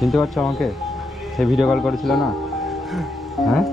চিনতে পারছ আমাকে? সে ভিডিও কল করেছিল না? হ্যাঁ?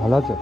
ভালো আছো?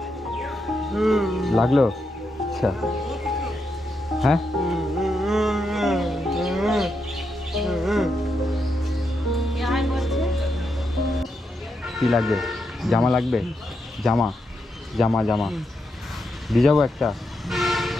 লাগল? আচ্ছা। হ্যাঁ? কি লাগবে? জামা লাগবে? জামা। জামা জামা। দিয়ে যাব একটা?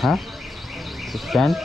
হ্যাঁ? প্যান্ট?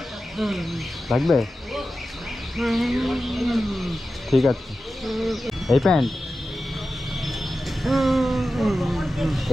লাগবে? ঠিক আছে। এই প্যান্ট?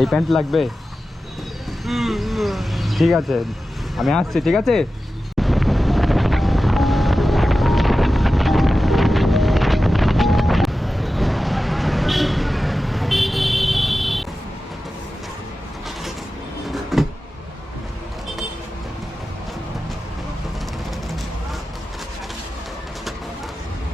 এই প্যান্ট লাগবে? ঠিক আছে। আমি আসছি, ঠিক আছে?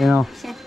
You know. আচ্ছা আচ্ছা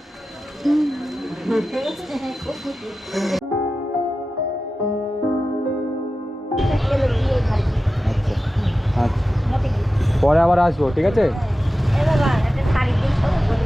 পরে আবার আসব ঠিক আছে?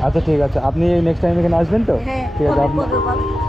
আচ্ছা ঠিক আছে। আপনি নেক্সট টাইম এখানে আসবেন তো? ঠিক আছে আপনি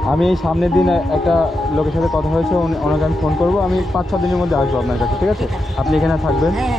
আমি এই সামনের দিন একটা লোকের সাথে কথা হয়েছে উনি- ওনাকে আমি ফোন করব। আমি পাঁচ ছ দিনের মধ্যে আসব আপনার কাছে ঠিক আছে? আপনি এখানে থাকবেন। হ্যাঁ